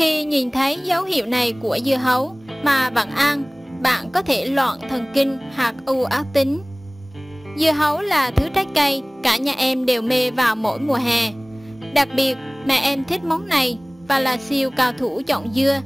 Khi nhìn thấy dấu hiệu này của dưa hấu mà bạn ăn, bạn có thể loạn thần kinh hoặc u ác tính. Dưa hấu là thứ trái cây cả nhà em đều mê vào mỗi mùa hè. Đặc biệt, mẹ em thích món này và là siêu cao thủ chọn dưa.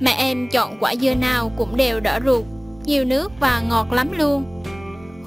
Mẹ em chọn quả dưa nào cũng đều đỏ ruột, nhiều nước và ngọt lắm luôn.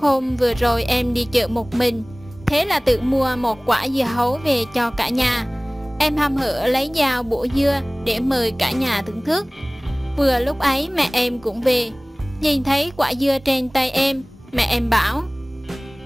Hôm vừa rồi em đi chợ một mình, thế là tự mua một quả dưa hấu về cho cả nhà. Em hăm hở lấy dao bổ dưa để mời cả nhà thưởng thức. Vừa lúc ấy mẹ em cũng về, nhìn thấy quả dưa trên tay em, mẹ em bảo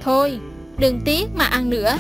Thôi, đừng tiếc mà ăn nữa,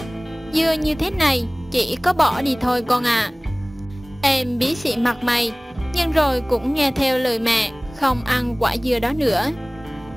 dưa như thế này chỉ có bỏ đi thôi con à. Em bí xị mặt mày, nhưng rồi cũng nghe theo lời mẹ, không ăn quả dưa đó nữa.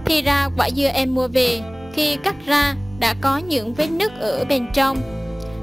Thì ra quả dưa em mua về, khi cắt ra đã có những vết nứt ở bên trong.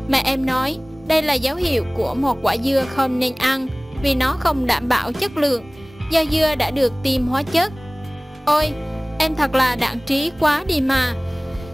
Mẹ em nói đây là dấu hiệu của một quả dưa không nên ăn vì nó không đảm bảo chất lượng do dưa đã được tiêm hóa chất. Ôi, em thật là đạn trí quá đi mà.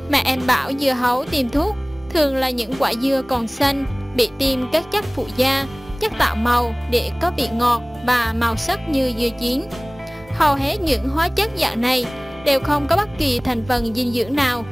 Mẹ em bảo dưa hấu tiêm thuốc thường là những quả dưa còn xanh bị tiêm các chất phụ gia, chất tạo màu để có vị ngọt và màu sắc như dưa chín. Hầu hết những hóa chất dạng này đều không có bất kỳ thành phần dinh dưỡng nào.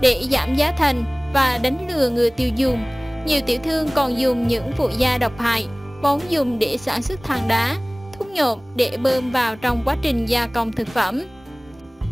Để giảm giá thành và đánh lừa người tiêu dùng, nhiều tiểu thương còn dùng những phụ gia độc hại vốn dùng để sản xuất than đá, thuốc nhộn để bơm vào trong quá trình gia công thực phẩm.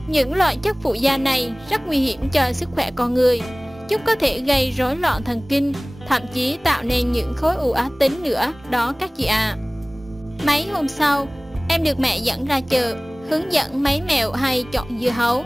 Những loại chất phụ gia này rất nguy hiểm cho sức khỏe con người. Chúng có thể gây rối loạn thần kinh, thậm chí tạo nên những khối u ác tính nữa, đó các chị ạ. À. Mấy hôm sau, em được mẹ dẫn ra chợ, hướng dẫn mấy mẹo hay chọn dưa hấu.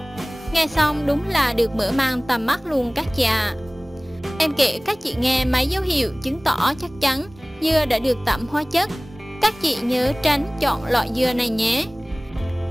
Nghe xong đúng là được mở mang tầm mắt luôn các chị ạ. À. Em kể các chị nghe mấy dấu hiệu chứng tỏ chắc chắn dưa đã được tẩm hóa chất. Các chị nhớ tránh chọn loại dưa này nhé.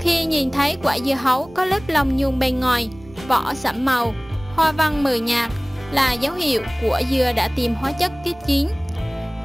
Khi nhìn thấy quả dưa hấu có lớp lông nhung bên ngoài, vỏ sẫm màu, hoa văn mờ nhạt là dấu hiệu của dưa đã tìm hóa chất kết chín.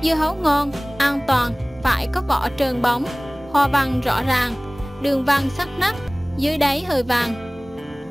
Dưa hấu ngon, an toàn, phải có vỏ trơn bóng, hoa văn rõ ràng, đường văn sắc nắp, dưới đáy hơi vàng.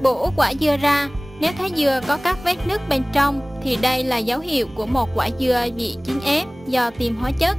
Bổ quả dưa ra, nếu thấy dừa có các vết nứt bên trong thì đây là dấu hiệu của một quả dừa bị chín ép do tiêm hóa chất.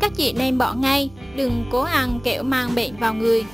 Các chị nên bỏ ngay, đừng cố ăn kẻo mang bệnh vào người.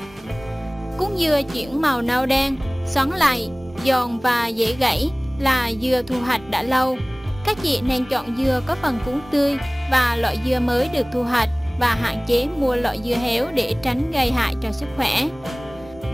Cuốn dừa chuyển màu nâu đen, xoắn lại, giòn và dễ gãy là dừa thu hoạch đã lâu. Các chị nên chọn dừa có phần cuốn tươi và loại dưa mới được thu hoạch và hạn chế mua loại dưa héo để tránh gây hại cho sức khỏe.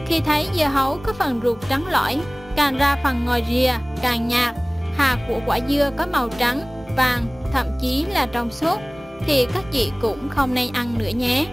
Khi thấy dưa hấu có phần ruột trắng lõi, càng ra phần ngòi rìa càng nhạt, hạt của quả dưa có màu trắng, vàng, thậm chí là trong suốt, thì các chị cũng không nên ăn nữa nhé.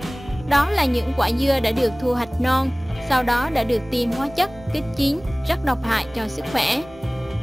Đó là những quả dưa đã được thu hoạch non, sau đó đã được tiêm hóa chất kích chín rất độc hại cho sức khỏe.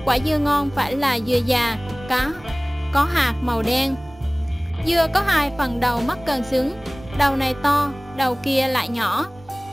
Quả dưa ngon phải là dưa già, cá, có hạt màu đen. Dưa có hai phần đầu mắt cân xứng, đầu này to, đầu kia lại nhỏ.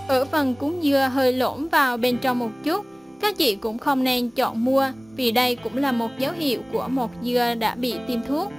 Ở phần cuống dưa hơi lỗm vào bên trong một chút, các chị cũng không nên chọn mua, vì đây cũng là một dấu hiệu của một dưa đã bị tiêm thuốc.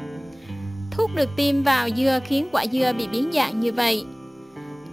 Thuốc được tiêm vào dưa khiến quả dưa bị biến dạng như vậy.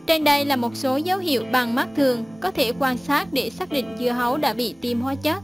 Trên đây là một số dấu hiệu bằng mắt thường có thể quan sát để xác định dưa hấu đã bị tiêm hóa chất.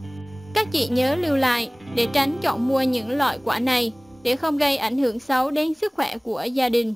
Các chị nhớ lưu lại, để tránh chọn mua những loại quả này, để không gây ảnh hưởng xấu đến sức khỏe của gia đình.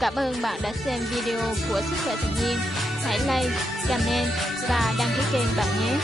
Cảm ơn bạn đã xem video của Sức khỏe tự nhiên. Hãy like, comment và đăng ký kênh bạn nhé.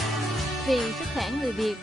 Vì sức khỏe người Việt.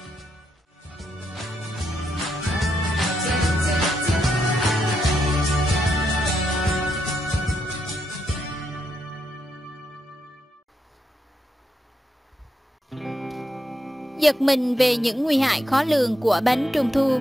Giật mình về những nguy hại khó lường của bánh trung thu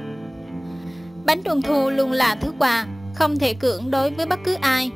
Bánh trung thu luôn là thứ quà, không thể cưỡng đối với bất cứ ai.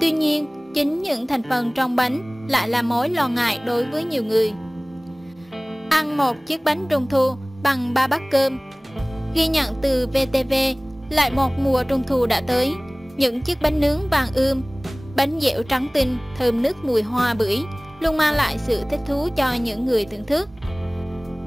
Tuy nhiên, chính những thành phần trong bánh lại là mối lo ngại đối với nhiều người. Ăn một chiếc bánh trung thu bằng ba bát cơm Ghi nhận từ VTV, lại một mùa trung thu đã tới. Những chiếc bánh nướng vàng ươm, bánh dẻo trắng tinh, thơm nước mùi hoa bưởi luôn mang lại sự thích thú cho những người thưởng thức.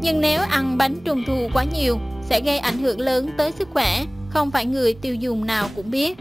Nhưng nếu ăn bánh trung thu quá nhiều sẽ gây ảnh hưởng lớn tới sức khỏe, không phải người tiêu dùng nào cũng biết.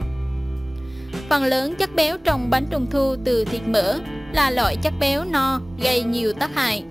Phần lớn chất béo trong bánh trung thu từ thịt mỡ là loại chất béo no gây nhiều tác hại.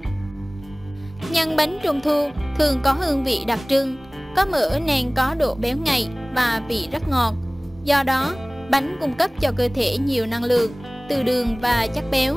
Nhân bánh trung thu thường có hương vị đặc trưng, có mỡ nên có độ béo ngậy và vị rất ngọt. Do đó, bánh cung cấp cho cơ thể nhiều năng lượng từ đường và chất béo.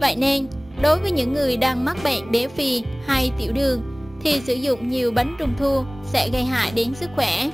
Vậy nên, đối với những người đang mắc bệnh béo phì hay tiểu đường thì sử dụng nhiều bánh trung thu sẽ gây hại đến sức khỏe.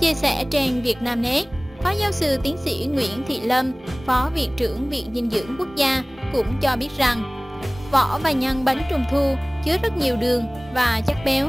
Chia sẻ trên Việt Nam Net, Phó giáo sư tiến sĩ Nguyễn Thị Lâm, Phó Viện trưởng Viện Dinh dưỡng Quốc gia cũng cho biết rằng vỏ và nhân bánh trung thu chứa rất nhiều đường và chất béo.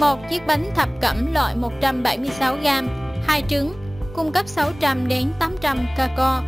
Một chiếc bánh thập cẩm loại 176g, hai trứng cung cấp 600 đến 800 caco,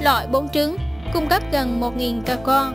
loại 4 trứng cung cấp gần 1.000 caco.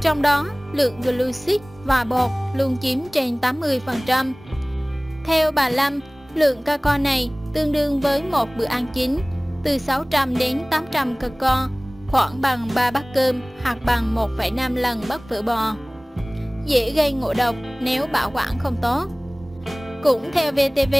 Trong đó, lượng glucid và bột luôn chiếm trên 80%. Theo bà Lâm, lượng caco này tương đương với một bữa ăn chính, từ 600 đến 800 caco, khoảng bằng 3 bát cơm hoặc bằng 1,5 lần bát phở bò. Dễ gây ngộ độc nếu bảo quản không tốt. Cũng theo VTV,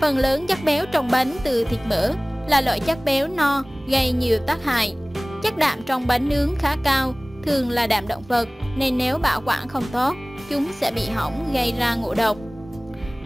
phần lớn chất béo trong bánh từ thịt mỡ là loại chất béo no gây nhiều tác hại. Chất đạm trong bánh nướng khá cao, thường là đạm động vật nên nếu bảo quản không tốt, chúng sẽ bị hỏng gây ra ngộ độc.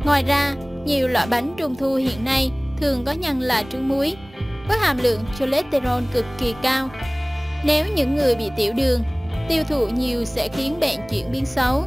Ngoài ra, nhiều loại bánh trung thu hiện nay thường có nhân là trứng muối, với hàm lượng cholesterol cực kỳ cao. Nếu những người bị tiểu đường, tiêu thụ nhiều sẽ khiến bệnh chuyển biến xấu.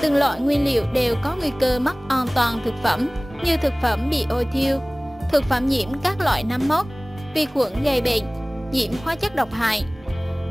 Từng loại nguyên liệu đều có nguy cơ mắc an toàn thực phẩm như thực phẩm bị ôi thiêu, thực phẩm nhiễm các loại nấm mốc, vi khuẩn gây bệnh, nhiễm hóa chất độc hại.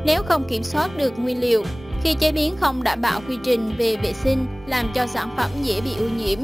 Nếu không kiểm soát được nguyên liệu, khi chế biến không đảm bảo quy trình về vệ sinh làm cho sản phẩm dễ bị ô nhiễm,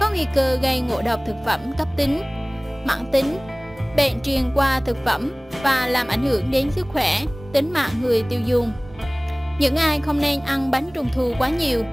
có nguy cơ gây ngộ độc thực phẩm cấp tính, mãn tính, bệnh truyền qua thực phẩm và làm ảnh hưởng đến sức khỏe, tính mạng người tiêu dùng. Những ai không nên ăn bánh trung thu quá nhiều.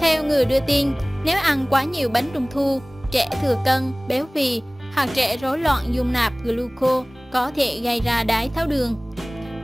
Theo người đưa tin, nếu ăn quá nhiều bánh trung thu, trẻ thừa cân, béo phì hoặc trẻ rối loạn dung nạp gluco có thể gây ra đái tháo đường.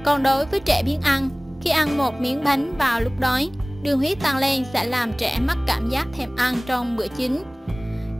Còn đối với trẻ biến ăn, khi ăn một miếng bánh vào lúc đói, đường huyết tăng lên sẽ làm trẻ mất cảm giác thèm ăn trong bữa chính,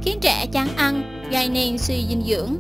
khiến trẻ chán ăn, gây nên suy dinh dưỡng.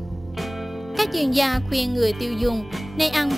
Các chuyên gia khuyên người tiêu dùng nên ăn.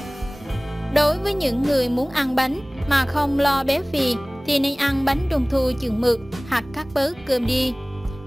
Đối với những người muốn ăn bánh mà không lo béo phì thì nên ăn bánh trung thu chừng mực hoặc cắt bớt cơm đi.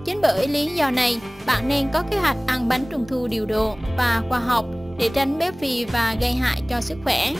Chính bởi lý do này, bạn nên có kế hoạch ăn bánh trung thu điều độ và khoa học để tránh béo phì và gây hại cho sức khỏe.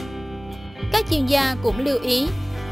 Các chuyên gia cũng lưu ý,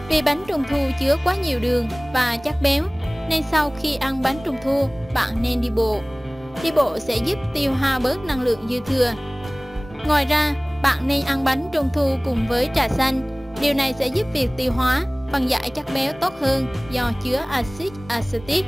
vì bánh trung thu chứa quá nhiều đường và chất béo, nên sau khi ăn bánh trung thu, bạn nên đi bộ. Đi bộ sẽ giúp tiêu hao bớt năng lượng dư thừa. Ngoài ra, bạn nên ăn bánh trung thu cùng với trà xanh. Điều này sẽ giúp việc tiêu hóa, phân giải chất béo tốt hơn do chứa axit acetic.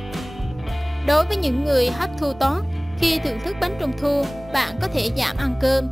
Đối với những người hấp thu tốt, khi thưởng thức bánh trung thu, bạn có thể giảm ăn cơm.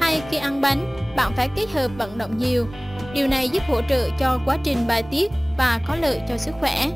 Hay khi ăn bánh, bạn phải kết hợp vận động nhiều. Điều này giúp hỗ trợ cho quá trình bài tiết và có lợi cho sức khỏe.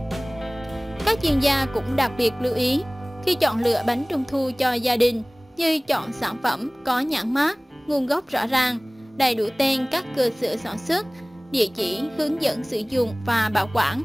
Các chuyên gia cũng đặc biệt lưu ý khi chọn lựa bánh trung thu cho gia đình như chọn sản phẩm có nhãn mát, nguồn gốc rõ ràng, đầy đủ tên các cơ sở sản xuất, địa chỉ, hướng dẫn sử dụng và bảo quản,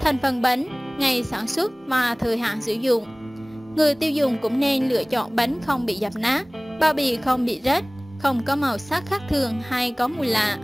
thành phần bánh, ngày sản xuất và thời hạn sử dụng. Người tiêu dùng cũng nên lựa chọn bánh không bị dập nát, bao bì không bị rách, không có màu sắc khác thường hay có mùi lạ.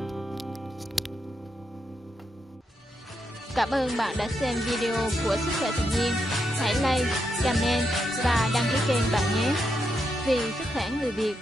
Cảm ơn bạn đã xem video của Sức khỏe tự nhiên. Hãy like, comment và đăng ký kênh bạn nhé. Vì sức khỏe người Việt.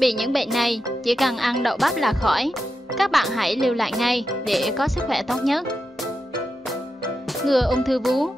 Bị những bệnh này, chỉ cần ăn đậu bắp là khỏi. Các bạn hãy lưu lại ngay để có sức khỏe tốt nhất. Ngừa ung thư vú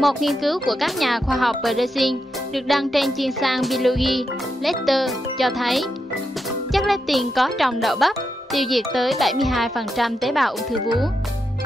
Một nghiên cứu của các nhà khoa học Brazil được đăng trên chuyên sang Biology Letter cho thấy chất lectin có trong đậu bắp tiêu diệt tới 72% tế bào ung thư vú.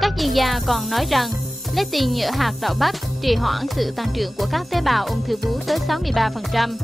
Các chuyên gia còn nói rằng lectin ở hạt đậu bắp trì hoãn sự tăng trưởng của các tế bào ung thư vú tới 63%.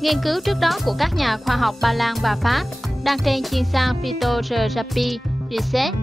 Nghiên cứu trước đó của các nhà khoa học Ba Lan và Pháp đăng trên chuyên sang Phytotherapy Research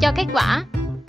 cho kết quả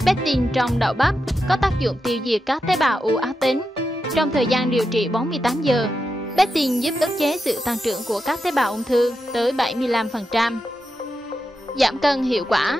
Pectin trong đậu bắp có tác dụng tiêu diệt các tế bào u ác tính. Trong thời gian điều trị 48 giờ, Pectin giúp ức chế sự tăng trưởng của các tế bào ung thư tới 75%. Giảm cân hiệu quả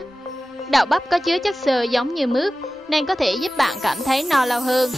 Đậu bắp có chứa chất xơ giống như mướp nên có thể giúp bạn cảm thấy no lâu hơn.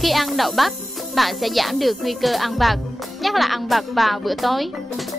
Khi ăn đậu bắp, bạn sẽ giảm được nguy cơ ăn vặt, nhất là ăn vặt vào bữa tối.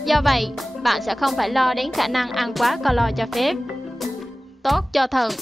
Do vậy, bạn sẽ không phải lo đến khả năng ăn quá calo cho phép. Tốt cho thận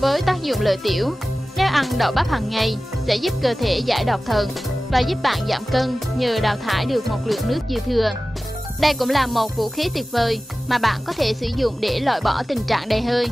với tác dụng lợi tiểu, nếu ăn đậu bắp hàng ngày sẽ giúp cơ thể giải độc thận và giúp bạn giảm cân nhờ đào thải được một lượng nước dư thừa. Đây cũng là một vũ khí tuyệt vời mà bạn có thể sử dụng để loại bỏ tình trạng đầy hơi.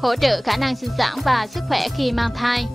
Hỗ trợ khả năng sinh sản và sức khỏe khi mang thai.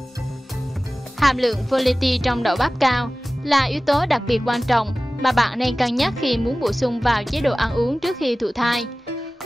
Hàm lượng folate trong đậu bắp cao là yếu tố đặc biệt quan trọng mà bạn nên cân nhắc khi muốn bổ sung vào chế độ ăn uống trước khi thụ thai,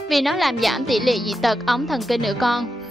vì nó làm giảm tỷ lệ dị tật ống thần kinh ở con.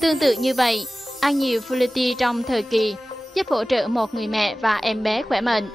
Tương tự như vậy, ăn nhiều folate trong thời kỳ giúp hỗ trợ một người mẹ và em bé khỏe mạnh.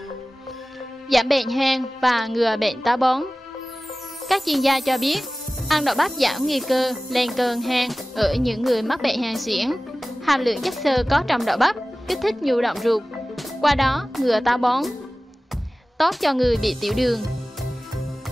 Giảm bệnh hen và ngừa bệnh táo bón Các chuyên gia cho biết, ăn đậu bắp giảm nguy cơ lên cơn hen ở những người mắc bệnh hen suyễn. Hàm lượng chất xơ có trong đậu bắp kích thích nhu động ruột, qua đó ngừa táo bón. Tốt cho người bị tiểu đường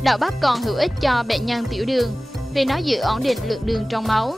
Đậu bắp còn hữu ích cho bệnh nhân tiểu đường vì nó giữ ổn định lượng đường trong máu.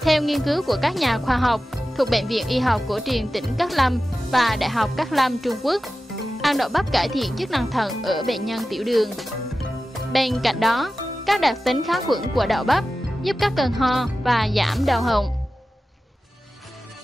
Theo nghiên cứu của các nhà khoa học thuộc Bệnh viện Y học cổ truyền tỉnh Cát Lâm và Đại học Cát Lâm Trung Quốc, ăn đậu bắp cải thiện chức năng thận ở bệnh nhân tiểu đường. Bên cạnh đó, các đặc tính kháng khuẩn của đậu bắp giúp các cơn ho và giảm đau họng.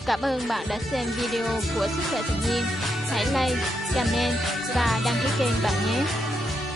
Cảm ơn bạn đã xem video của Sức khỏe tự nhiên. Hãy like, comment và đăng ký kênh bạn nhé.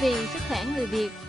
Vì sức khỏe người Việt.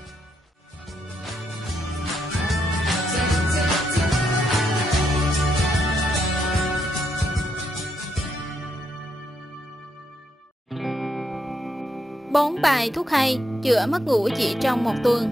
Bốn bài thuốc hay, chữa mất ngủ chỉ trong một tuần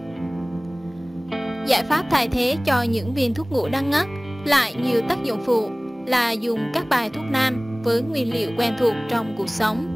Giải pháp thay thế cho những viên thuốc ngủ đang ngất lại nhiều tác dụng phụ là dùng các bài thuốc nam với nguyên liệu quen thuộc trong cuộc sống.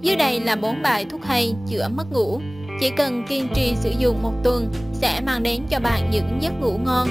Dưới đây là bốn bài thuốc hay, chữa mất ngủ. Chỉ cần kiên trì sử dụng một tuần sẽ mang đến cho bạn những giấc ngủ ngon.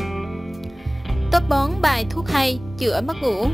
Top 4 bài thuốc hay, chữa mất ngủ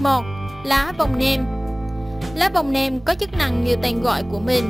1. Lá bông nêm Lá bông nêm có chức năng như tên gọi của mình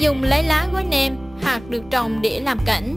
Dùng lấy lá gói nêm hạt được trồng để làm cảnh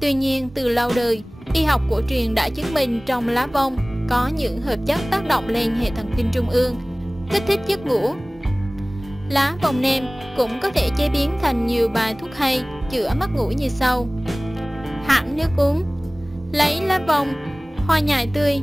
Tuy nhiên từ lâu đời, y học cổ truyền đã chứng minh trong lá bông có những hợp chất tác động lên hệ thần kinh trung ương, kích thích giấc ngủ. Lá bông nêm cũng có thể chế biến thành nhiều bài thuốc hay chữa mất ngủ như sau. Hãm nước uống Lấy lá bông, hoa nhài tươi,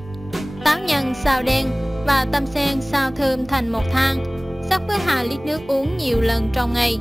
táo nhân xào đen và tâm sen xào thơm thành một thang, sắc với 2 lít nước uống nhiều lần trong ngày.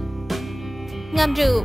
Ngâm rượu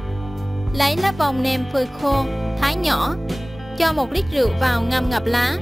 Lấy lá vòng nêm phơi khô, thái nhỏ, cho một lít rượu vào ngâm ngập lá,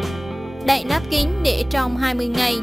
đậy nắp kín để trong 20 ngày,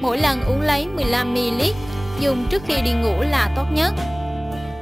mỗi lần uống lấy 15ml, dùng trước khi đi ngủ là tốt nhất.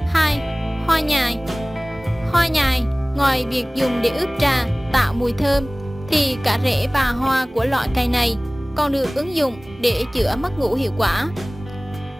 2. Hoa nhài Hoa nhài, ngoài việc dùng để ướp trà, tạo mùi thơm, thì cả rễ và hoa của loại cây này còn được ứng dụng để chữa mất ngủ hiệu quả.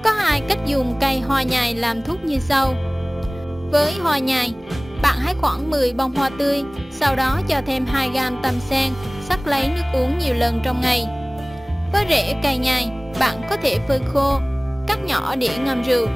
Có hai cách dùng cây hoa nhài làm thuốc như sau. Với hoa nhài, bạn hái khoảng 10 bông hoa tươi, sau đó cho thêm 2 gam tầm sen, sắc lấy nước uống nhiều lần trong ngày. Với rễ cây nhài, bạn có thể phơi khô, cắt nhỏ để ngâm rượu.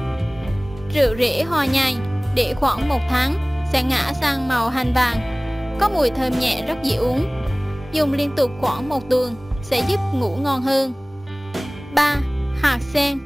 Rượu rễ hoa nhài để khoảng một tháng sẽ ngã sang màu hành vàng, có mùi thơm nhẹ rất dễ uống. Dùng liên tục khoảng một tuần sẽ giúp ngủ ngon hơn. 3. Hạt sen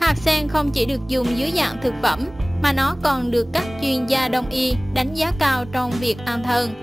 Hạt sen không chỉ được dùng dưới dạng thực phẩm mà nó còn được các chuyên gia đông y đánh giá cao trong việc an thần,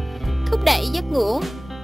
thúc đẩy giấc ngủ.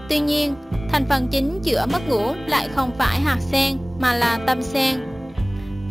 Tuy nhiên, thành phần chính chữa mất ngủ lại không phải hạt sen mà là tâm sen.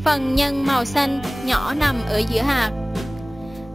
Phần nhân màu xanh nhỏ nằm ở giữa hạt.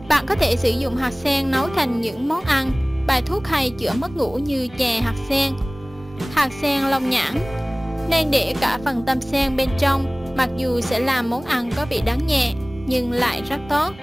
Bạn có thể sử dụng hạt sen nấu thành những món ăn, bài thuốc hay chữa mất ngủ như chè hạt sen, hạt sen long nhãn. Nên để cả phần tâm sen bên trong, mặc dù sẽ làm món ăn có vị đắng nhẹ, nhưng lại rất tốt.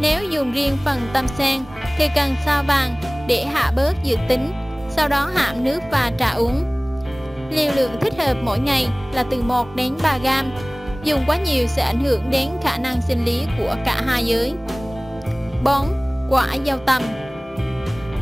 Nếu dùng riêng phần tâm sen thì cần sao vàng để hạ bớt dự tính, sau đó hãm nước và trà uống. Liều lượng thích hợp mỗi ngày là từ 1 đến 3 gram. Dùng quá nhiều sẽ ảnh hưởng đến khả năng sinh lý của cả hai giới. 4. Quả dâu tầm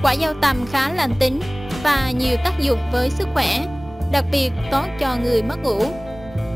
Quả dâu tầm khá lành tính và nhiều tác dụng với sức khỏe, đặc biệt tốt cho người mất ngủ.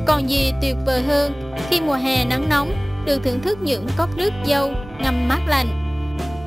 Còn gì tuyệt vời hơn khi mùa hè nắng nóng được thưởng thức những cốc nước dâu ngâm mát lạnh.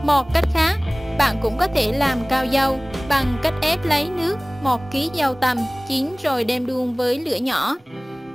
Một cách khác, bạn cũng có thể làm cao dâu bằng cách ép lấy nước 1 kg dâu tầm chín rồi đem đun với lửa nhỏ.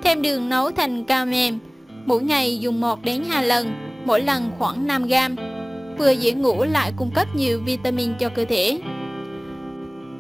Thêm đường nấu thành cao mềm. Mỗi ngày dùng 1 đến 2 lần, mỗi lần khoảng 5 gram. vừa dễ ngủ lại cung cấp nhiều vitamin cho cơ thể.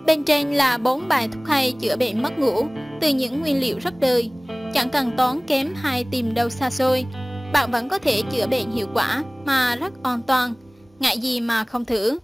Bên trên là 4 bài thuốc hay chữa bệnh mất ngủ từ những nguyên liệu rất đời, chẳng cần tốn kém hay tìm đâu xa xôi. Bạn vẫn có thể chữa bệnh hiệu quả mà rất an toàn, ngại gì mà không thử.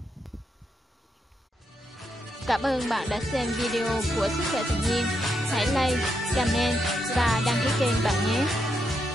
Cảm ơn bạn đã xem video của Sức khỏe tự nhiên. Hãy like, comment và đăng ký kênh bạn nhé.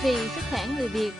Vì sức khỏe người Việt.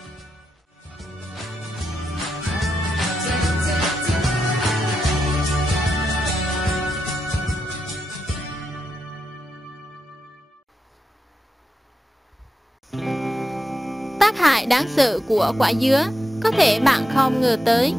Tác hại đáng sợ của quả dứa có thể bạn không ngờ tới.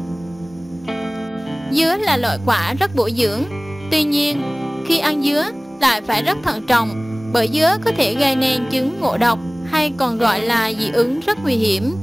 Dứa là loại quả rất bổ dưỡng, tuy nhiên khi ăn dứa lại phải rất thận trọng bởi dứa có thể gây nên chứng ngộ độc hay còn gọi là dị ứng rất nguy hiểm.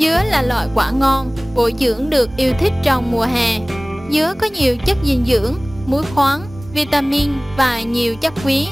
Dứa là loại quả ngon, bổ dưỡng được yêu thích trong mùa hè. Dứa có nhiều chất dinh dưỡng, muối khoáng, vitamin và nhiều chất quý,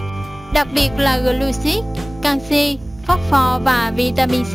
đặc biệt là glucid, canxi, phốt pho và vitamin C.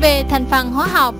Về thành phần hóa học,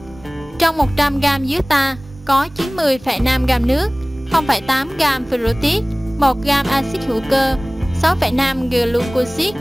trong 100g dứa ta có 90,5 g nước, 0,8 g fructis, 1 g axit hữu cơ, 6,5 glucosic,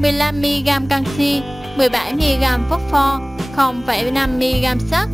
15 mg canxi, 17 mg phốt pho, 0,5 mg sắt,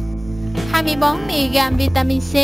24 mg vitamin C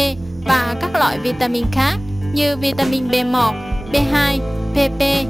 và các loại vitamin khác như vitamin B1, B2, PP,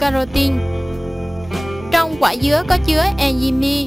carotin. Trong quả dứa có chứa enzyme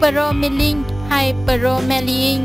bromelain hay bromelain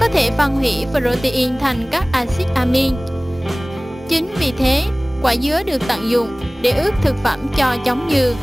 có thể phân hủy protein thành các axit amin. Chính vì thế, quả dứa được tận dụng để ướp thực phẩm cho chống nhừ.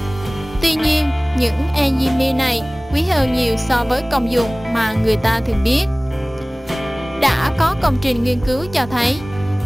Tuy nhiên, những enzyme này quý hơn nhiều so với công dụng mà người ta thường biết. Đã có công trình nghiên cứu cho thấy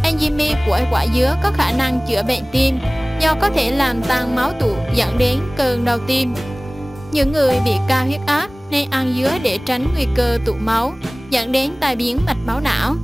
enzyme của quả dứa có khả năng chữa bệnh tim do có thể làm tăng máu tụ dẫn đến cơn đau tim. Những người bị cao huyết áp nên ăn dứa để tránh nguy cơ tụ máu dẫn đến tai biến mạch máu não.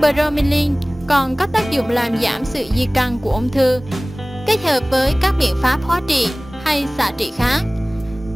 Bromelain còn có tác dụng làm giảm sự di căn của ung thư, kết hợp với các biện pháp hóa trị hay xạ trị khác.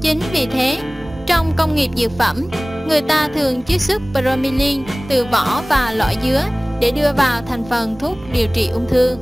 Chính vì thế, trong công nghiệp dược phẩm, người ta thường chiết xuất bromelain từ vỏ và lõi dứa để đưa vào thành phần thuốc điều trị ung thư.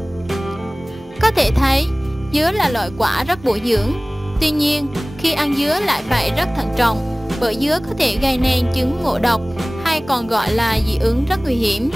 Có thể thấy, dứa là loại quả rất bổ dưỡng. Tuy nhiên, khi ăn dứa lại phải rất thận trọng, bởi dứa có thể gây nên chứng ngộ độc hay còn gọi là dị ứng rất nguy hiểm.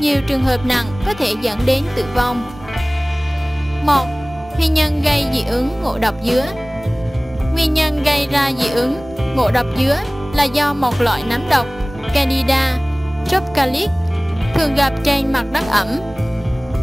Nhiều trường hợp nặng có thể dẫn đến tử vong. 1. Nguyên nhân gây dị ứng ngộ độc dứa Nguyên nhân gây ra dị ứng ngộ độc dứa là do một loại nấm độc Candida tropicalis thường gặp trên mặt đất ẩm.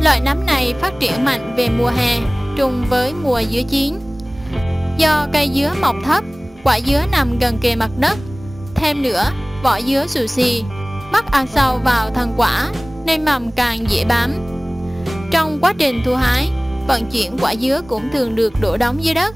Loại nấm này phát triển mạnh về mùa hè trùng với mùa dứa chín. Do cây dứa mọc thấp, quả dứa nằm gần kề mặt đất. Thêm nữa, vỏ dứa xù xì, bắt ăn sâu vào thân quả nên mầm càng dễ bám. Trong quá trình thu hái, vận chuyển quả dứa cũng thường được đổ đóng dưới đất.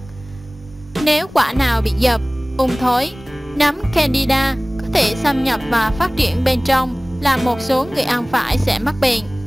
Nếu quả nào bị dập, ung thối, nấm candida có thể xâm nhập và phát triển bên trong làm một số người ăn phải sẽ mắc bệnh.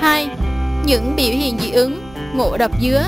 2. Những biểu hiện dị ứng, ngộ độc dứa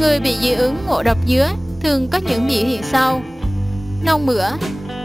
Người bị dị ứng ngộ độc dứa thường có những biểu hiện sau Nôn mửa,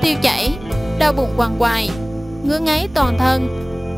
tiêu chảy, đau bụng quằn quại, ngứa ngáy toàn thân,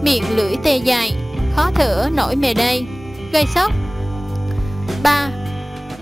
miệng lưỡi tê dài, khó thở nổi mề đay, gây sốc. 3.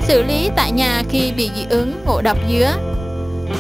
Xử lý tại nhà khi bị dị ứng ngộ độc dứa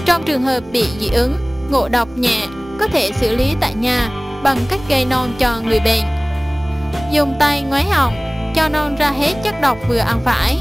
Trong trường hợp bị dị ứng, ngộ độc nhẹ có thể xử lý tại nhà bằng cách gây non cho người bệnh. Dùng tay ngoái họng, cho non ra hết chất độc vừa ăn phải.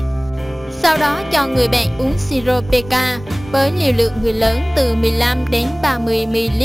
Sau đó cho người bệnh uống siro PK với liều lượng người lớn từ 15 đến 30 ml,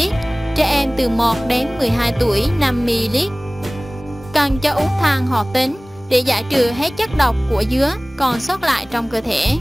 trẻ em từ 1 đến 12 tuổi 5 ml. Cần cho uống than hoạt tính để giải trừ hết chất độc của dứa còn sót lại trong cơ thể.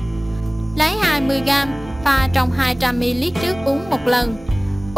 Lấy 20g pha trong 200ml trước uống một lần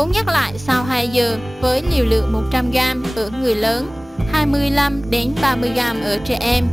Uống nhắc lại sau 2 giờ với liều lượng 100g ở người lớn, 25 đến 30g ở trẻ em.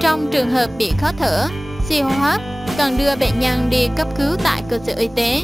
Trong trường hợp bị khó thở, suy hô hấp, cần đưa bệnh nhân đi cấp cứu tại cơ sở y tế.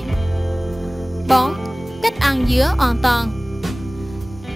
4. Cách ăn dứa an toàn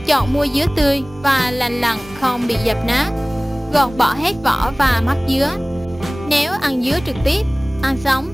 Chọn mua dứa tươi và lành lặn không bị dập nát, gọt bỏ hết vỏ và mắt dứa. Nếu ăn dứa trực tiếp, ăn sống,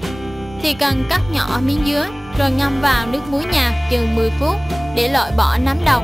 thì cần cắt nhỏ miếng dứa rồi ngâm vào nước muối nhạt chừng 10 phút để loại bỏ nấm độc.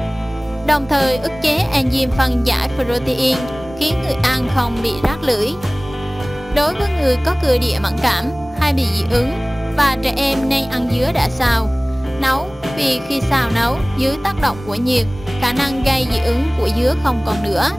Đồng thời ức chế enzyme phân giải protein khiến người ăn không bị rát lưỡi. Đối với người có cơ địa mẫn cảm hay bị dị ứng và trẻ em nên ăn dứa đã xào, nấu vì khi xào nấu dưới tác động của nhiệt, khả năng gây dị ứng của dứa không còn nữa.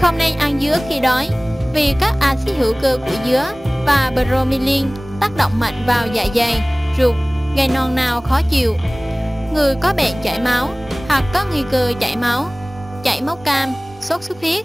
Không nên ăn dứa khi đói vì các axit hữu cơ của dứa và bromelain tác động mạnh vào dạ dày, ruột, gây non nao khó chịu. Người có bệnh chảy máu hoặc có nguy cơ chảy máu, chảy máu cam, sốt xuất huyết,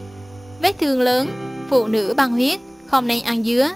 vết thương lớn, phụ nữ băng huyết không nên ăn dứa.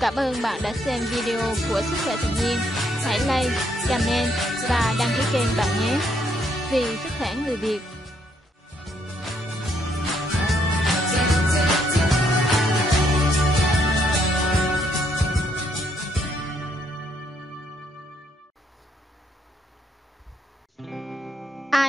Cảm ơn bạn đã xem video của Sức khỏe tự nhiên. Hãy like, comment và đăng ký kênh bạn nhé. Vì sức khỏe người Việt.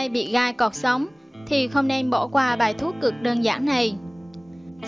Ai bị gai cọt sống thì không nên bỏ qua bài thuốc cực đơn giản này.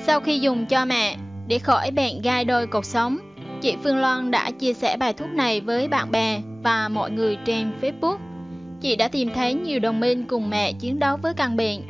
Sau khi dùng cho mẹ để khỏi bệnh gai đôi cột sống, chị Phương Loan đã chia sẻ bài thuốc này với bạn bè và mọi người trên Facebook. Chị đã tìm thấy nhiều đồng minh cùng mẹ chiến đấu với căn bệnh.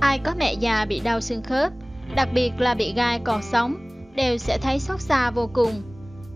Ai có mẹ già bị đau xương khớp, đặc biệt là bị gai cột sống, đều sẽ thấy xót xa vô cùng.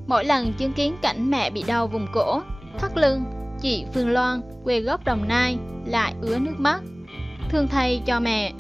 Mỗi lần chứng kiến cảnh mẹ bị đau vùng cổ, thắt lưng, chị Phương Loan, quê gốc Đồng Nai, lại ứa nước mắt. Thương thay cho mẹ.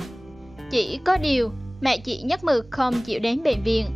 Chỉ có điều, mẹ chị nhất mực không chịu đến bệnh viện.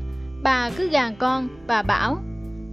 Bà cứ gàn con và bảo,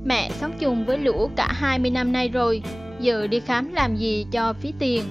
mẹ sống chung với lũ cả 20 năm nay rồi, giờ đi khám làm gì cho phí tiền.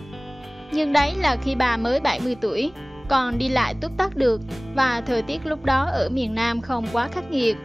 Nhưng đấy là khi bà mới 70 tuổi, còn đi lại túc tắc được và thời tiết lúc đó ở miền Nam không quá khắc nghiệt.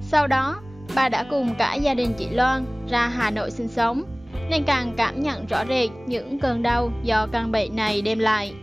Sau đó, bà đã cùng cả gia đình chị Loan ra Hà Nội sinh sống nên càng cảm nhận rõ rệt những cơn đau do căn bệnh này đem lại.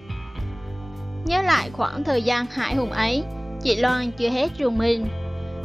Nhớ lại khoảng thời gian hải hùng ấy, chị Loan chưa hết rùng mình.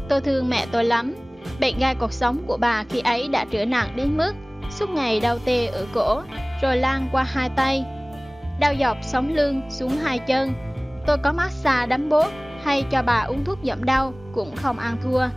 Tôi thương mẹ tôi lắm, bệnh gai cột sống của bà khi ấy đã trở nặng đến mức suốt ngày đau tê ở cổ, rồi lan qua hai tay, đau dọc sống lưng xuống hai chân. Tôi có massage đấm bốt hay cho bà uống thuốc giảm đau cũng không ăn thua.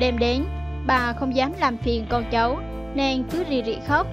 Đêm đến, bà không dám làm phiền con cháu nên cứ rì rì khóc.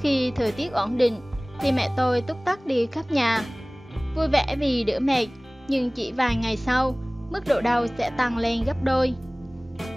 Khi thời tiết ổn định thì mẹ tôi túc tắc đi khắp nhà. Vui vẻ vì đỡ mệt, nhưng chỉ vài ngày sau, mức độ đau sẽ tăng lên gấp đôi.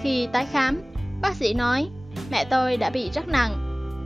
Khi tái khám, bác sĩ nói mẹ tôi đã bị rất nặng,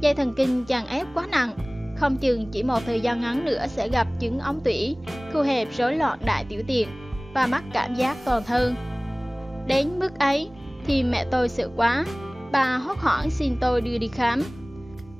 dây thần kinh chằng ép quá nặng, không chừng chỉ một thời gian ngắn nữa sẽ gặp chứng ống tủy, thu hẹp rối loạn đại tiểu tiện và mắc cảm giác toàn thân. Đến mức ấy thì mẹ tôi sợ quá, bà hốt hoảng xin tôi đưa đi khám.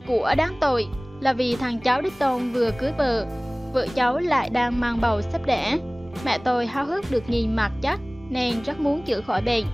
Của đáng tội là vì thằng cháu đích tôn vừa cưới vợ, vợ cháu lại đang mang bầu sắp đẻ. Mẹ tôi háo hức được nhìn mặt chắc nên rất muốn chữa khỏi bệnh,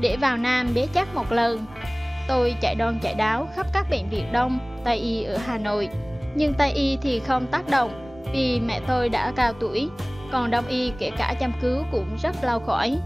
để vào Nam bế chắc một lần. Tôi chạy đòn chạy đáo khắp các bệnh viện Đông, Tây Y ở Hà Nội. Nhưng Tây Y thì không tác động vì mẹ tôi đã cao tuổi, còn Đông Y kể cả chăm cứu cũng rất lâu khỏi.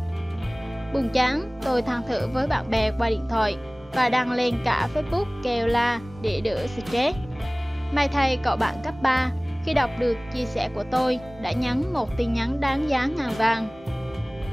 Buồn chán, tôi than thở với bạn bè qua điện thoại và đăng lên cả Facebook kêu la để đỡ stress. May thay cậu bạn cấp 3 khi đọc được chia sẻ của tôi đã nhắn một tin nhắn đáng giá ngàn vàng.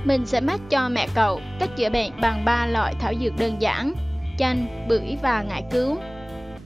Mình sẽ mách cho mẹ cậu cách chữa bệnh bằng ba loại thảo dược đơn giản, chanh, bưởi và ngải cứu.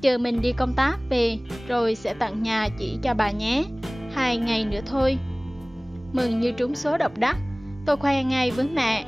Chờ mình đi công tác về rồi sẽ tặng nhà chỉ cho bà nhé, hai ngày nữa thôi. Mừng như trúng số độc đắc, tôi khoe ngay với mẹ.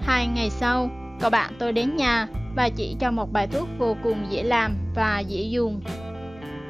Hai ngày sau, cậu bạn tôi đến nhà và chỉ cho một bài thuốc vô cùng dễ làm và dễ dùng.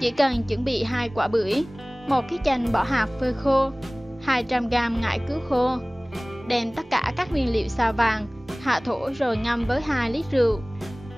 Chỉ cần chuẩn bị hai quả bưởi, một cái chanh bỏ hạt phơi khô, 200g ngải cứu khô, đem tất cả các nguyên liệu xào vàng, hạ thổ rồi ngâm với 2 lít rượu,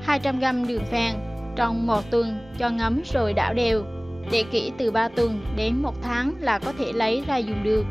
200g đường phèn trong một tuần cho ngấm rồi đảo đều, để kỹ từ 3 tuần đến 1 tháng là có thể lấy ra dùng được.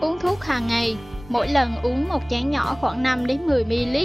Uống thuốc hàng ngày, mỗi lần uống một chén nhỏ khoảng 5 đến 10 ml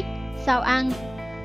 sau ăn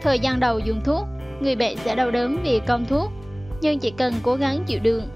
Thời gian đầu dùng thuốc, người bệnh sẽ đau đớn vì công thuốc, nhưng chỉ cần cố gắng chịu đựng,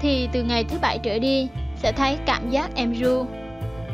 thì từ ngày thứ bảy trở đi sẽ thấy cảm giác em ru.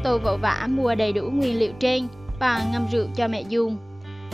Tôi vội vã mua đầy đủ nguyên liệu trên và ngâm rượu cho mẹ dùng.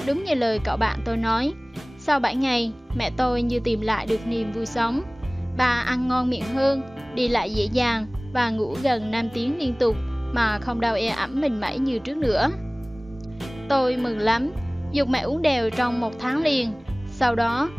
Đúng như lời cậu bạn tôi nói, sau 7 ngày, mẹ tôi như tìm lại được niềm vui sống. Bà ăn ngon miệng hơn, đi lại dễ dàng và ngủ gần 5 tiếng liên tục mà không đau e ẩm mình mẩy như trước nữa. Tôi mừng lắm Dục mẹ uống đều trong một tháng liền Sau đó,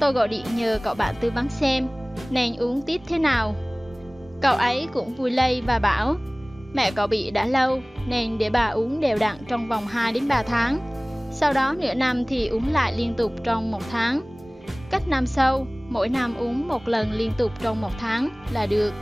tôi gọi điện nhờ cậu bạn tư vấn xem nên uống tiếp thế nào. Cậu ấy cũng vui lây và bảo mẹ cậu bị đã lâu nên để bà uống đều đặn trong vòng 2 đến 3 tháng. Sau đó nửa năm thì uống lại liên tục trong một tháng. Cách năm sau, mỗi năm uống một lần liên tục trong một tháng là được.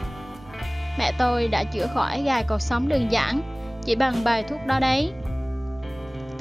Mẹ tôi đã chữa khỏi gai cột sống đơn giản, chỉ bằng bài thuốc đó đấy.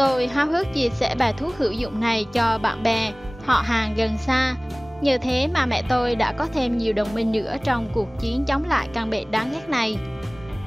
Tôi háo hức chia sẻ bài thuốc hữu dụng này cho bạn bè, họ hàng gần xa. Nhờ thế mà mẹ tôi đã có thêm nhiều đồng minh nữa trong cuộc chiến chống lại căn bệnh đáng ghét này.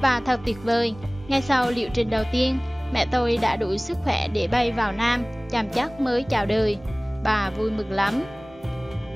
Và thật tuyệt vời, ngay sau liệu trình đầu tiên, mẹ tôi đã đủ sức khỏe để bay vào Nam, chăm chắc mới chào đời. Bà vui mừng lắm.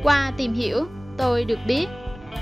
Qua tìm hiểu, tôi được biết,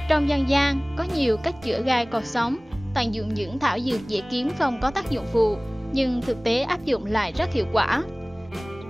trong dân gian có nhiều cách chữa gai cột sống, tận dụng những thảo dược dễ kiếm không có tác dụng phụ, nhưng thực tế áp dụng lại rất hiệu quả.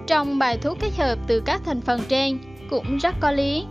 Trong bài thuốc kết hợp từ các thành phần trên cũng rất có lý.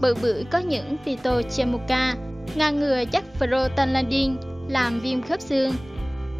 Bự bưởi có những phytochemuca ngăn ngừa chất protanladin làm viêm khớp xương.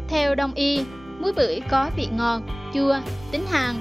Theo đông y, muối bưởi có vị ngọt, chua, tính hàn,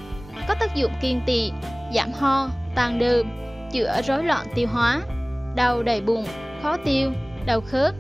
có tác dụng kiên tỵ, giảm ho, tan đờm, chữa rối loạn tiêu hóa, đau đầy bụng, khó tiêu, đau khớp.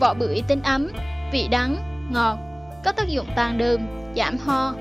Vỏ bưởi tính ấm, vị đắng, ngọt, có tác dụng tan đờm, giảm ho,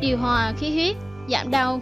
điều hòa khí huyết, giảm đau.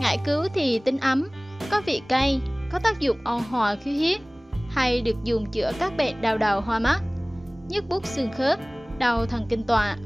Ngải cứu thì tính ấm, có vị cay, có tác dụng ôn hòa khí huyết, hay được dùng chữa các bệnh đau đầu hoa mắt, nhức bút xương khớp, đau thần kinh tọa.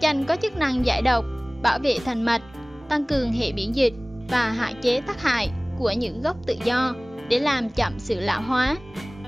Chanh có chức năng giải độc, bảo vệ thành mạch, tăng cường hệ miễn dịch và hạn chế tác hại của những gốc tự do để làm chậm sự lão hóa,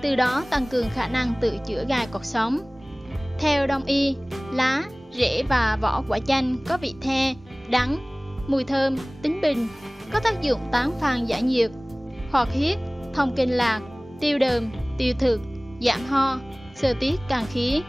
từ đó tăng cường khả năng tự chữa gai cột sống. Theo đông y, lá, rễ và vỏ quả chanh có vị the, đắng, mùi thơm, tính bình, có tác dụng tán phan giải nhiệt, hoạt huyết, thông kinh lạc, tiêu đờm, tiêu thực, giảm ho, sơ tiết càng khí.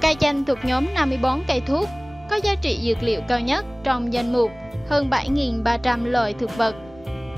Cây chanh thuộc nhóm 54 cây thuốc, có giá trị dược liệu cao nhất trong danh mục hơn 7.300 loài thực vật,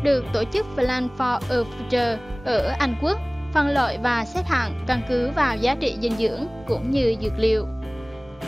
được tổ chức Plan for a Future ở Anh Quốc phân loại và xếp hạng căn cứ vào giá trị dinh dưỡng cũng như dược liệu.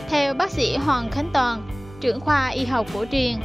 Theo bác sĩ Hoàng Khánh Toàn, trưởng khoa y học cổ truyền,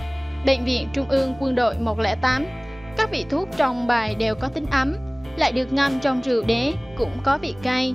Bệnh viện Trung ương Quân đội 108, các vị thuốc trong bài đều có tính ấm, lại được ngâm trong rượu đế cũng có vị cay,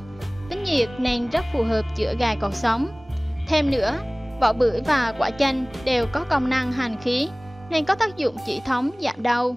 tính nhiệt nên rất phù hợp chữa gai còn sống. Thêm nữa, vỏ bưởi và quả chanh đều có công năng hành khí nên có tác dụng chỉ thống giảm đau.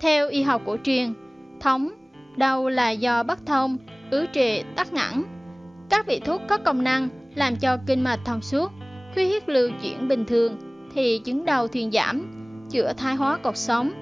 Theo y học cổ truyền, thống đau là do bất thông, ứ trệ, tắc ngẳng. Các vị thuốc có công năng làm cho kinh mạch thông suốt, khí huyết lưu chuyển bình thường thì chứng đau thuyên giảm, chữa thái hóa cột sống.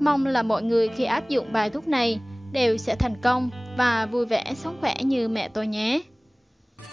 Mong là mọi người khi áp dụng bài thuốc này đều sẽ thành công và vui vẻ sống khỏe như mẹ tôi nhé.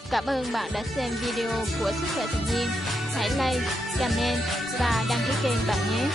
Cảm ơn bạn đã xem video của Sức khỏe tự nhiên. Hãy like, comment và đăng ký kênh bạn nhé.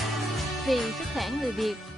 Vì sức khỏe người Việt.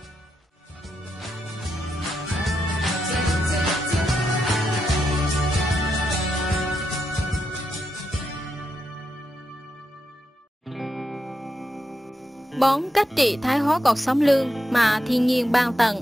Bón cách trị thái hóa cột sống lương mà thiên nhiên ban tặng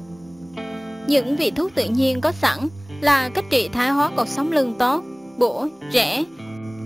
những vị thuốc tự nhiên có sẵn là cách trị thái hóa cột sống lưng tốt, bổ, rẻ.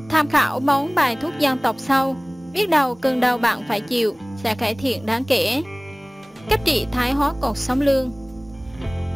Tham khảo món bài thuốc dân tộc sau, biết đâu cơn đau bạn phải chịu sẽ cải thiện đáng kể. Cách trị thái hóa cột sống lương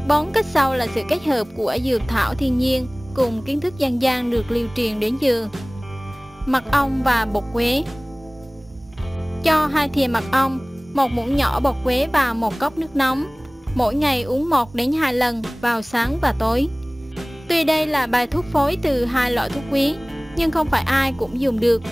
Bón cách sau là sự kết hợp của dược thảo thiên nhiên cùng kiến thức dân gian được lưu truyền đến giờ. Mật ong và bột quế cho hai thìa mật ong, một muỗng nhỏ bột quế và một cốc nước nóng mỗi ngày uống 1 đến 2 lần vào sáng và tối. Tuy đây là bài thuốc phối từ hai loại thuốc quý, nhưng không phải ai cũng dùng được.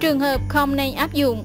Trường hợp không nên áp dụng.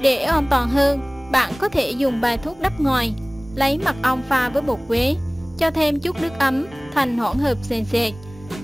Để an toàn hơn, bạn có thể dùng bài thuốc đắp ngoài, lấy mật ong pha với bột quế, cho thêm chút nước ấm thành hỗn hợp sền sệt,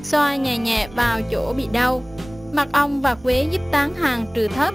xoa nhẹ nhẹ vào chỗ bị đau. Mật ong và quế giúp tán hàng trừ thấp,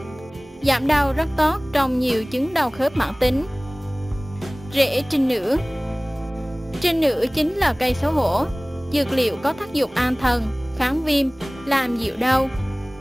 giảm đau rất tốt trong nhiều chứng đau khớp mãn tính. Rễ trinh nữ. Trinh nữ chính là cây xấu hổ. Dược liệu có tác dụng an thần, kháng viêm, làm dịu đau.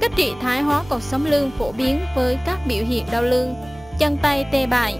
Cách trị thái hóa cột sống lưng phổ biến với các biểu hiện đau lưng. Chân tay tê bại.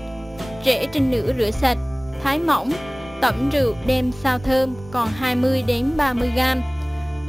Rễ trinh nữ rửa sạch, thái mỏng. Tẩm rượu đem sao thơm còn 20 đến 30 g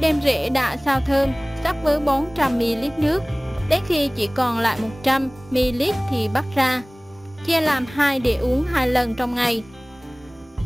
Đem rễ đã sao thơm sắc với 400 ml nước. Đến khi chỉ còn lại 100 ml thì bắt ra chia làm hai để uống hai lần trong ngày.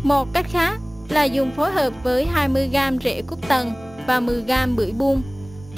Một cách khác là dùng phối hợp với 20g rễ cúc tần và 10g bưởi buông,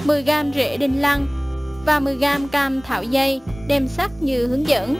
10g rễ đinh lăng và 10g cam thảo dây đem sắc như hướng dẫn.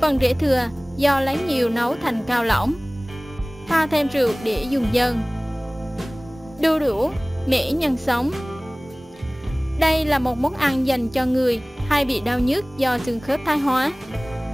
Phần rễ thừa do lấy nhiều nấu thành cao lỏng. Pha thêm rượu để dùng dần. Đu đủ, mễ nhân sống đây là một món ăn dành cho người hay bị đau nhức do xương khớp thái hóa.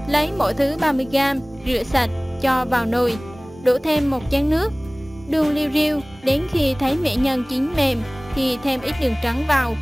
Lấy mỗi thứ 30g, rửa sạch, cho vào nồi, đổ thêm một chén nước, đường liu riu đến khi thấy mễ nhân chín mềm thì thêm ít đường trắng vào.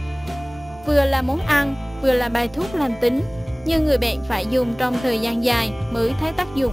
Vừa là món ăn, vừa là bài thuốc lành tính, nhưng người bệnh phải dùng trong thời gian dài mới thấy tác dụng.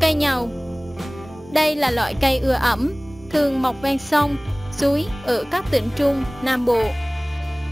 Cây nhầu Đây là loại cây ưa ẩm, thường mọc ven sông, suối ở các tỉnh Trung, Nam Bộ.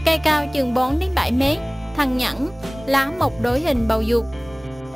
Cây cao chừng 4 đến 7 mét, thằng nhẵn, lá mọc đối hình bầu dục.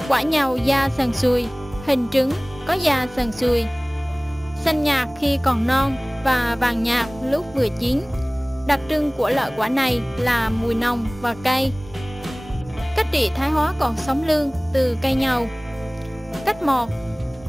Quả nhầu da sần sùi, hình trứng, có da sần sùi. Xanh nhạt khi còn non và vàng nhạt lúc vừa chín. Đặc trưng của loại quả này là mùi nồng và cay. Cách trị thái hóa còn sống lương từ cây nhầu. Cách 1.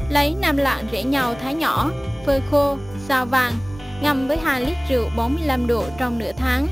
Lấy 5 lạng rễ nhầu thái nhỏ, phơi khô, xào vàng, ngâm với 2 lít rượu 45 độ trong nửa tháng.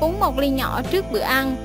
Uống một ly nhỏ trước bữa ăn.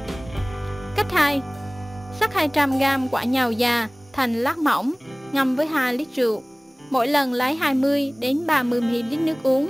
Cách 2. Sắc 200g quả nhào già thành lát mỏng, ngâm với 2 lít rượu. Mỗi lần lấy 20 đến 30 ml nước uống.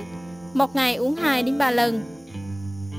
Một ngày uống 2 đến 3 lần.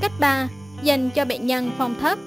Cách 3. Dành cho bệnh nhân phòng thấp.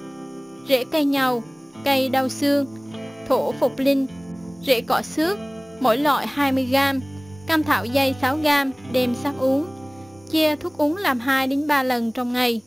Rễ cây nhầu, cây đau xương, thổ phục linh, rễ cỏ xước, mỗi loại 20g, cam thảo dây 6g đem sắc uống. Chia thuốc uống làm 2 đến 3 lần trong ngày.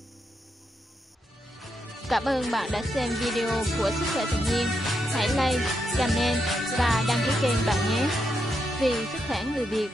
Cảm ơn bạn đã xem video của Sức khỏe tự nhiên. Hãy like, comment và đăng ký kênh bạn nhé. Vì sức khỏe người Việt.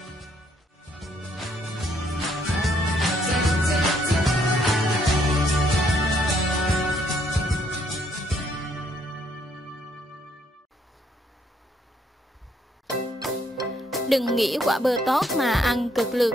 Đừng nghĩ quả bơ tốt mà ăn cực lực.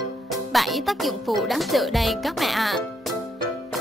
Bảy tác dụng phụ đáng sợ đây các mẹ ạ. À.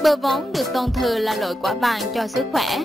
Bơ vốn được tôn thờ là loại quả vàng cho sức khỏe.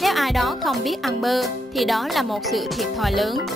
Nếu ai đó không biết ăn bơ thì đó là một sự thiệt thòi lớn.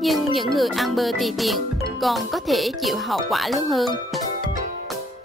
Nhưng những người ăn bơ tùy tiện còn có thể chịu hậu quả lớn hơn.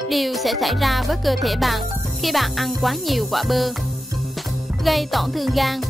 Điều sẽ xảy ra với cơ thể bạn khi bạn ăn quá nhiều quả bơ. Gây tổn thương gan.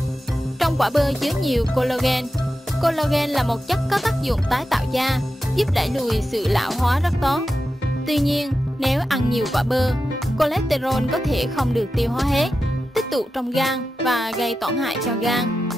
Trong quả bơ chứa nhiều collagen. Collagen là một chất có tác dụng tái tạo da, giúp đẩy lùi sự lão hóa rất tốt. Tuy nhiên, nếu ăn nhiều quả bơ, cholesterol có thể không được tiêu hóa hết, tích tụ trong gan và gây tổn hại cho gan.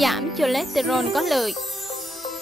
Giảm cholesterol có lợi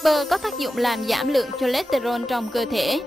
Bơ có tác dụng làm giảm lượng cholesterol trong cơ thể.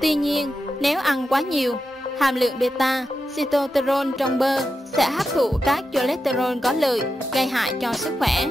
Tuy nhiên, nếu ăn quá nhiều, hàm lượng beta, sitosterol trong bơ sẽ hấp thụ các cholesterol có lợi, gây hại cho sức khỏe,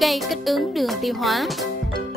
gây kích ứng đường tiêu hóa.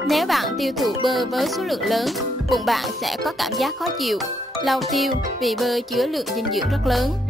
Nếu bạn tiêu thụ bơ với số lượng lớn, bụng bạn sẽ có cảm giác khó chịu, lau tiêu vì bơ chứa lượng dinh dưỡng rất lớn.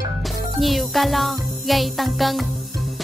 Nhiều calo gây tăng cân.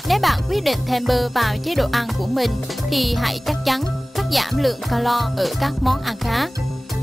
Nếu bạn quyết định thêm bơ vào chế độ ăn của mình thì hãy chắc chắn cắt giảm lượng calo ở các món ăn khác.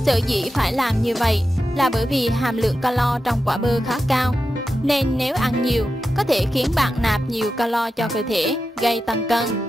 Sở dĩ phải làm như vậy là bởi vì hàm lượng calo trong quả bơ khá cao, nên nếu ăn nhiều có thể khiến bạn nạp nhiều calo cho cơ thể, gây tăng cân.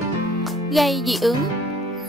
Gây dị ứng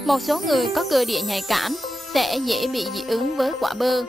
một số người có cơ địa nhạy cảm sẽ dễ bị dị ứng với quả bơ.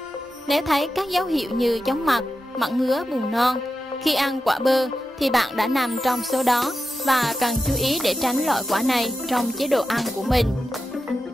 Nếu thấy các dấu hiệu như chóng mặt, mặt ngứa buồn non, khi ăn quả bơ thì bạn đã nằm trong số đó và cần chú ý để tránh loại quả này trong chế độ ăn của mình.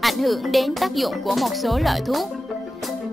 Ảnh hưởng đến tác dụng của một số loại thuốc.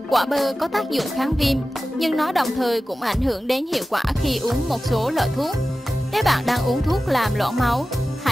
Quả bơ có tác dụng kháng viêm, nhưng nó đồng thời cũng ảnh hưởng đến hiệu quả khi uống một số loại thuốc. Nếu bạn đang uống thuốc làm loãng máu,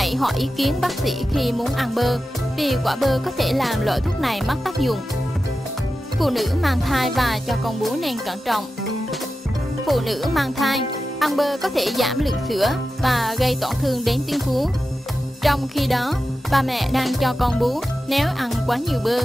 hãy hỏi ý kiến bác sĩ khi muốn ăn bơ, vì quả bơ có thể làm loại thuốc này mất tác dụng. Phụ nữ mang thai và cho con bú nên cẩn trọng. Phụ nữ mang thai, ăn bơ có thể giảm lượng sữa và gây tổn thương đến tuyến phú. Trong khi đó, bà mẹ đang cho con bú nếu ăn quá nhiều bơ.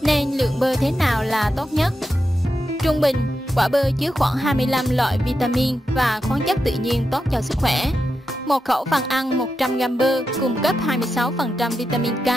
Nên lượng bơ thế nào là tốt nhất? Trung bình, quả bơ chứa khoảng 25 loại vitamin và khoáng chất tự nhiên tốt cho sức khỏe. Một khẩu phần ăn 100g bơ cung cấp 26% vitamin K,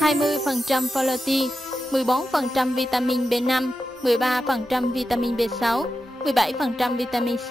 20% folate, 14% vitamin B5, 13% vitamin B6, 17% vitamin C,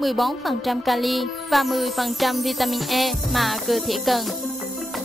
14% kali và 10% vitamin E mà cơ thể cần.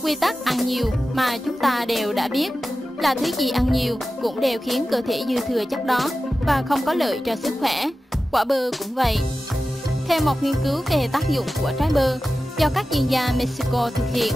Quy tắc ăn nhiều mà chúng ta đều đã biết là thứ gì ăn nhiều cũng đều khiến cơ thể dư thừa chất đó và không có lợi cho sức khỏe. Quả bơ cũng vậy. Theo một nghiên cứu về tác dụng của trái bơ do các chuyên gia Mexico thực hiện,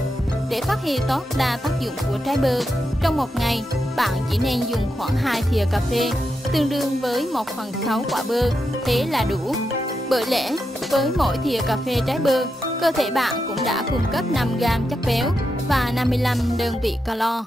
để phát huy tốt đa tác dụng của trái bơ, trong một ngày bạn chỉ nên dùng khoảng 2 thìa cà phê, tương đương với 1 phần 6 quả bơ, thế là đủ. Bởi lẽ, với mỗi thìa cà phê trái bơ, cơ thể bạn cũng đã cung cấp 5 gram chất béo và 55 đơn vị calo.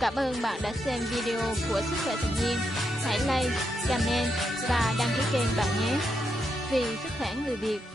Cảm ơn bạn đã xem video của Sức khỏe tự nhiên. Hãy like, comment và đăng ký kênh bạn nhé. Vì sức khỏe người Việt.